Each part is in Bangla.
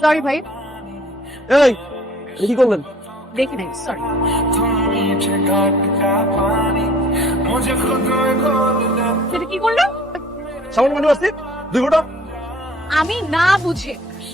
সরি ভাই। এই কি করলেন? দেখি নাই সরি সেটা কি করল? সামান্য মানে আসছি দুই ঘণ্টা আমি না বুঝে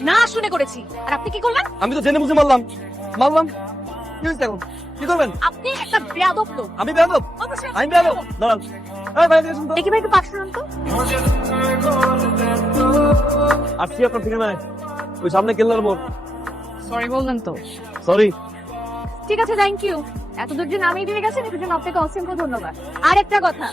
না শুনে করেছি। আর আপনি কি করলেন? আমি তো জেনে বুঝে মারলাম। মারলাম? কি হয়েছে এখন? কি করবেন? আপনি একটা বেয়াদব লোক আমি বেয়াদব? অবশ্যই আমি বেয়াদব। দাঁড়ান। এই ভাই দেখুন তো। দেখি ভাই একটু পাশ ফেরান তো। আসছি আপনার ঠিকানায় ওই সামনে কেল্লার মোড়। সরি বললেন তো। সরি ঠিক আছে থ্যাংক ইউ এত দূর যে নামিয়ে দিয়ে গেছেন এটার জন্য আপনাকে অসংখ্য ধন্যবাদ। আর একটা কথা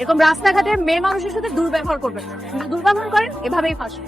এরকম রাস্তাঘাটে মেয়ে মানুষের সাথে দুর্ব্যবহার করবেন। যদি দুর্ব্যবহার করেন এভাবেই ফাঁসবেন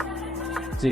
জি।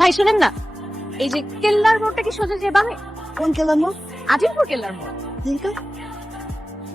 ভাই শুনেন না এই যে কেল্লার মোড়টা কি সোজা যে বামে? কোন কেল্লার মোড়? আজিমপুর কেল্লার মোড়।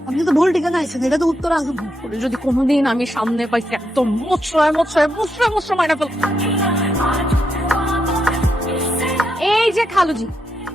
আপনি তো ভুল ঠিকানা আছেন এটা তো উত্তর আজমপুর যদি কোনোদিন আমি সামনে পাইছি একদম মোচড়ায় মোচড়ায় মোচড়ায় মোচড়ায় মাইনা ফেল এই যে খালুজি।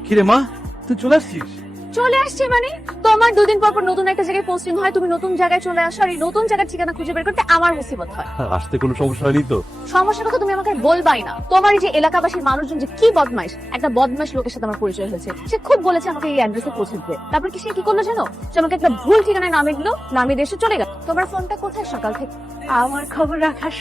কিরে মা তুই চলে আসছিস? চলে আসছে মানে? তোমার দুদিন পর পর নতুন একটা জায়গায় পোস্টিং হয় তুমি নতুন জায়গায় চলে আসো আর এই নতুন জায়গার ঠিকানা খুঁজে বের করতে আমার মুসিবত হয়। আসতে কোনো সমস্যা হয়নি তো? সমস্যার কথা তুমি আমাকে বলবাই না। তোমার এই যে এলাকাবাসীর মানুষজন যে কি বদমাইশ একটা বদমাইশ লোকের সাথে আমার পরিচয় হয়েছে। সে খুব বলেছে আমাকে এই অ্যাড্রেসে পৌঁছে দিতে। তারপর কি সে কি করল জানো? সে আমাকে একটা ভুল ঠিকানায় নামিয়ে দিল নামিয়ে দিয়ে এসে চলে গেল। তোমার ফোনটা কোথায় সকাল থেকে? আমার খবর রাখার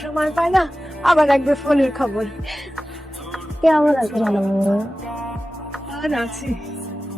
সময় পায় না আবার একবার ফোনের খবর। কেমন আছে আর আছে।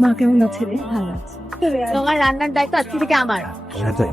মা কেমন আছে রে ভালো আছে। তোমার রান্নার দায়িত্ব আজকে থেকে আমার। তাই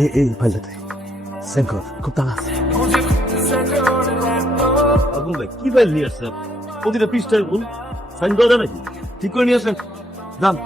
এই এই ফাইলটা তাই খুব টাকা আছে। আবুল ভাই কি ফাইল নিয়ে আসছেন? প্রতিটা পৃষ্ঠায় ভুল সাইন করা যায় ঠিক করে নিয়ে আসেন। যান।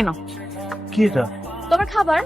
এনো। কি এটা? তোমার খাবার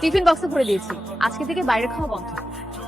টিফিন বক্সে ভরে দিয়েছি। আজকে থেকে বাইরে খাওয়া বন্ধ।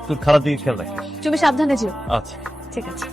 তোর খারাপ দিকে খেয়াল রাখিস। তুমি সাবধানে যেও। আচ্ছা। ঠিক আছে।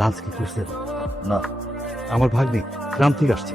লাঞ্চ কি করছেন? না। আমার ভাগ্নি গ্রাম থেকে আসছে।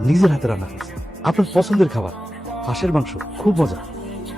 নিজের হাতে রান্না করছে। আপনার পছন্দের খাবার হাঁসের মাংস খুব মজা।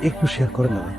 একটু শেয়ার করেন না। ভাই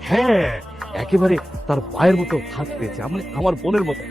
হ্যাঁ একেবারে তার মায়ের মতো হাত পেয়েছে। আমার আমার বোনের মতো।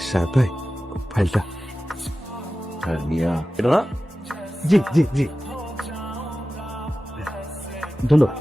সাহেব ভাই ফাইলটা। এটা না? জি জি জি। ধন্যবাদ।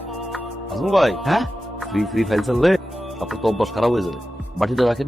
ভাই। হ্যাঁ? ফ্রি ফ্রি ফাইল চাললে আপনার তো অভ্যাস খারাপ হয়ে যাবে। বাটিটা রাখেন।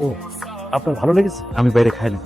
ও আপনার ভালো লেগেছে? আমি বাইরে খাই না।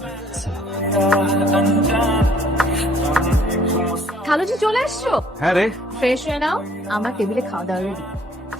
খালুজি চলে এসছো হ্যাঁ রে। ফ্রেশ হয়ে নাও আমার টেবিলে খাওয়া দাওয়া রেডি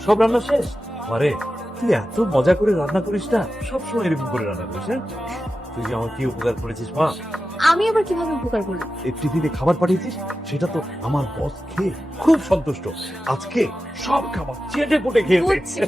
সব রান্না শেষ? আরে তুই এত মজা করে রান্না করিস না সব সময় এরকম করে রান্না করিস হ্যাঁ? তুই যে আমার কি উপকার করেছিস মা? আমি আবার কীভাবে উপকার করলাম এই টিফিনে খাবার পাঠিয়েছিস সেটা তো আমার বস খেয়ে খুব সন্তুষ্ট। আজকে সব খাবার চেটে পুটে খেয়েছে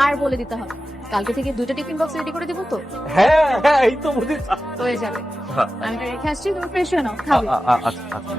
আর বলে দিতে হবে কালকে থেকে দুইটা টিফিন বক্স রেডি করে দিব তো? হ্যাঁ হ্যাঁ এই তো বুঝিস হয়ে যাবে। হ্যাঁ। আমি রেখে আসছি তুমি ফ্রেশ হয়ে নাও খাবে। আচ্ছা আচ্ছা।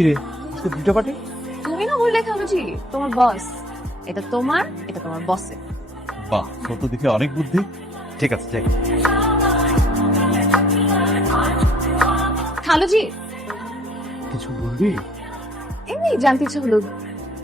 কিরে? দুটো পার্টি তুমি না বললে খালুজি তোমার বস এটা তোমার এটা তোমার বসের বাহ তোর তো দেখে অনেক বুদ্ধি। ঠিক আছে ঠিক খালুজি কিছু বলবি? এমনি জানতে ইচ্ছা হলো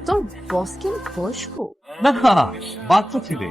তোর বস কি বয়স্ক? না বাচ্চা ছেলে।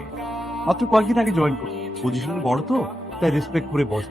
মাত্র কয়েকদিন আগে জয়েন করি পজিশন বড় তো তাই রেসপেক্ট করে বস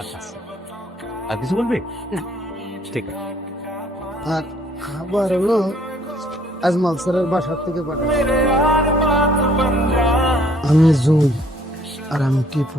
আচ্ছা। আর কিছু বলবে? না। ঠিক আছে। আর খাবার হলো আজমাল স্যারের বাসার থেকে পাঠানো আমি জুই আর আমি টিপু।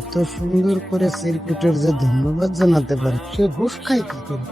এত সুন্দর করে সিরকুটের যে ধন্যবাদ জানাতে পারে। সে ঘুষ খায় কি করে?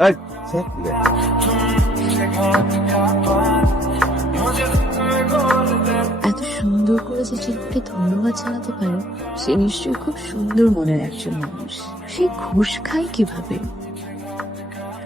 এত সুন্দর করে যে চিরকুটে ধন্যবাদ জানাতে পারে সে নিশ্চয়ই খুব সুন্দর মনের একজন মানুষ। সে ঘুষ খায় কীভাবে?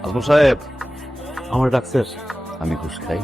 আজম সাহেব আমার ডাক্তার আমি ঘুষ খাই।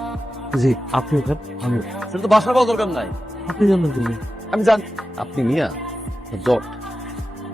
জি আপনি ওখান আমি সেটা তো বাসা পাওয়া দরকার নাই? আপনি জানেন তুমি আমি জানি। আপনি মিয়া জট।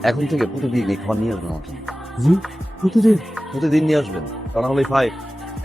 এখন থেকে প্রতিদিন এই খাবার নিয়ে আসবেন আমার জন্য। জি প্রতিদিন? প্রতিদিন নিয়ে আসবেন। কারণ হলে ফাইভ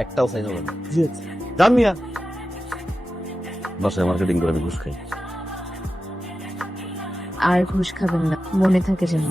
একটাও সাইন হবে না। জি আচ্ছা। জান মিয়া। বাসায় মার্কেটিং করে আমি ঘুষ খাই। আর ঘুষ খাবেন না মনে থাকে যেন।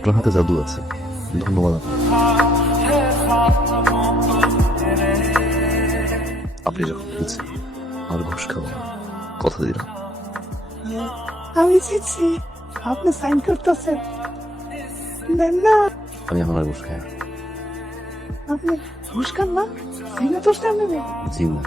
আপনার হাতে জাদু আছে। ধন্যবাদ আপনি যখন বলছেন আর ঘুষ খাব কথা দিলাম। আমি চিঠি আপনি সাইন করতেছেন। দেন না। আমি এখন আর ঘুষ খাই না। আপনি ঘুষ খান না? সিগনেচার সামনে নেই জি না।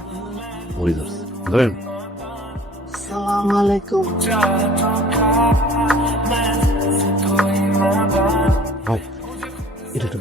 মরি ধরছে ধরেন। সালাম আলাইকুম।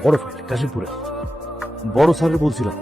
বড় ফাইল কাশিমপুরে। বড় স্যারের বলছিলাম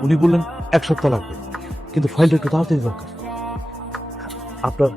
উনি বললেন এক সপ্তাহ লাগবে কিন্তু ফাইলটা একটু তাড়াতাড়ি দরকার। আপনার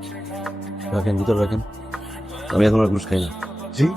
রাখেন ভিতরে রাখেন। আমি এখন আর ঘুষ খাই না। জি?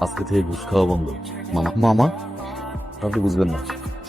আজকে থেকে ঘুষ খাওয়া বন্ধ। মামা? মামা? আপনি বুঝবেন না।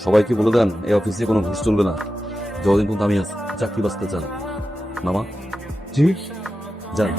সবাইকে বলে দেন এই অফিসে কোনো ঘুষ চলবে না। যতদিন পর্যন্ত আমি আছি চাকরি বাঁচতে চান। মামা? জি? যান।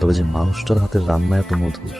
তবে যে মানুষটার হাতের রান্না এত মধুর,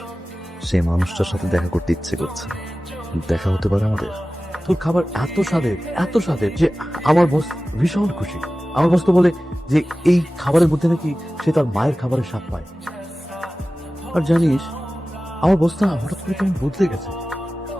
সেই মানুষটার সাথে দেখা করতে ইচ্ছে করছে। দেখা হতে পারে আমাদের। তোর খাবার এত স্বাদের এত স্বাদের যে আমার বস ভীষণ খুশি। আমার বস তো বলে যে এই খাবারের মধ্যে নাকি সে তার মায়ের খাবারের স্বাদ পায়। আর জানিস, আমার বস না হঠাৎ করে কেমন বদলে গেছে।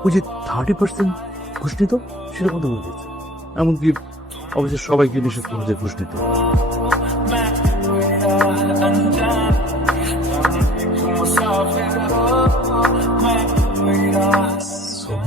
ওই যে থার্টি পার্সেন্ট ঘুষ নিত সেটা বন্ধ করে দিয়েছে এমনকি অবশ্যই সবাইকে নিষেধ করে ঘুষ নিতে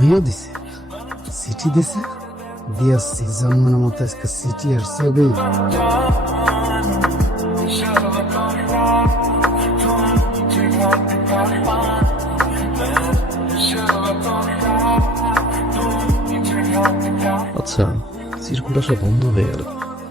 ছবিও দিছে। চিঠি দিছে। দিয়েছি জন্মের মতো আজকে চিঠি আর ছবি। আচ্ছা সিরকুলটা সব বন্ধ হয়ে গেল।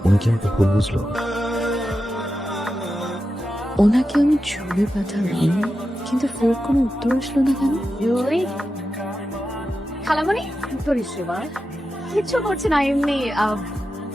উনি কি আমাকে ভুল বুঝলো? ওনাকে আমি ছবি পাঠালাম কিন্তু ফেরত কোনো উত্তর আসলো না কেন? খালামণি? উত্তর সেবা কিচ্ছু করছে না এমনি আহ,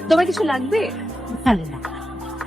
তোমার কিছু লাগবে? আরে না।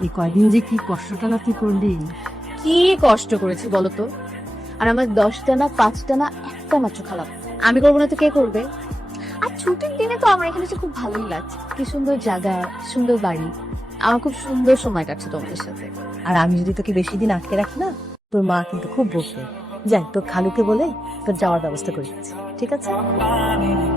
এই কয়দিন যে কি কষ্টটা না তুই করলি। কি কষ্ট করেছি বলো তো? আর আমার দশটা না পাঁচটা না একটা মাত্র খালাম। আমি করব না তো কে করবে? আর ছুটির দিনে তো আমার এখানে এসে খুব ভালোই লাগছে। কি সুন্দর জায়গা সুন্দর বাড়ি। আমার খুব সুন্দর সময় কাটছে তোমাদের সাথে। আর আমি যদি তোকে বেশি দিন আটকে রাখি না তোর মা কিন্তু খুব বকবে। যাই তোর খালুকে বলে তোর যাওয়ার ব্যবস্থা করে দিচ্ছি ঠিক আছে?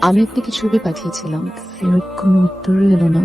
আমি আপনাকে ছবি পাঠিয়েছিলাম ফেরত কোনো উত্তর এলো না।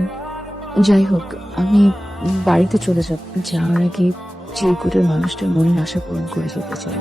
যাই হোক আমি বাড়িতে চলে যাব যাওয়ার আগে চিরকুটের মানুষটার মনের আশা পূরণ করে যেতে চাই।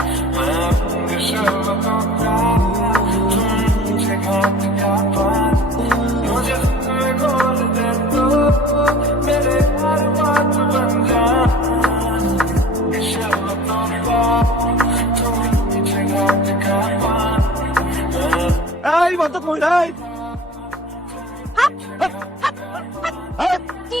কি?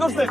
করছে?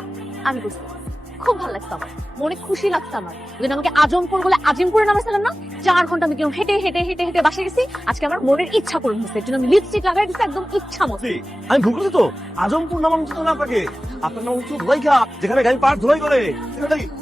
আমি বুঝতে পারছি। খুব ভালো লাগছে আমার। মনে খুশি লাগছে আমার। যদি আমাকে আজমপুর বলে আজিমপুরে নামাইছিলাম না? চার ঘণ্টা আমি কীরকম হেঁটে হেঁটে হেঁটে হেঁটে বাসে গেছি আজকে আমার মনের ইচ্ছা পূরণ হচ্ছে এর জন্য আমি লিপস্টিক লাগাই দিচ্ছি একদম ইচ্ছা মতো আমি ভুল করছি তো আজমপুর নামানো উচিত না আপনাকে আপনার নাম উচিত ধোলাইখা যেখানে গাড়ি পার ধোলাই করে?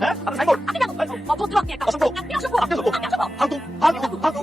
হ্যাঁ? অভদ্র আপনি একটা। অসভ্য। আপনি অসভ্য। আপনি অসভ্য।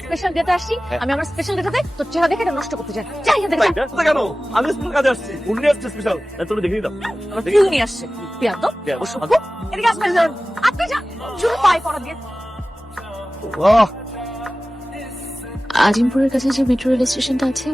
স্পেশাল ডেটা আসছি আমি আমার স্পেশাল ডেটাতে তোর চেহারা দেখে এটা নষ্ট করতে চাই। ব্যস্ত কেন আমি স্কুল কাজে আসছি উনি আসছে স্পেশাল তুমি দেখে নিয়ে আসছে পিয়াদ অসভ্য এদিকে আসবে আপনি যা। জুড়ে পায়ে পড়া দিয়ে। বাহ। আজিমপুরের কাছে যে মেট্রো রেল স্টেশনটা আছে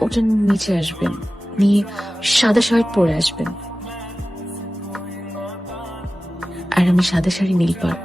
ওটা নিচে আসবেন। নিয়ে সাদা শার্ট পরে আসবেন। আর আমি সাদা শাড়ি নীল পার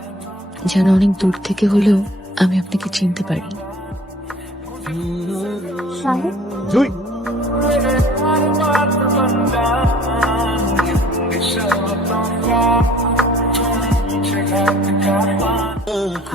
যেন অনেক দূর থেকে হলেও আমি আপনাকে চিনতে পারি। সাহেব জুই।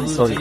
সরি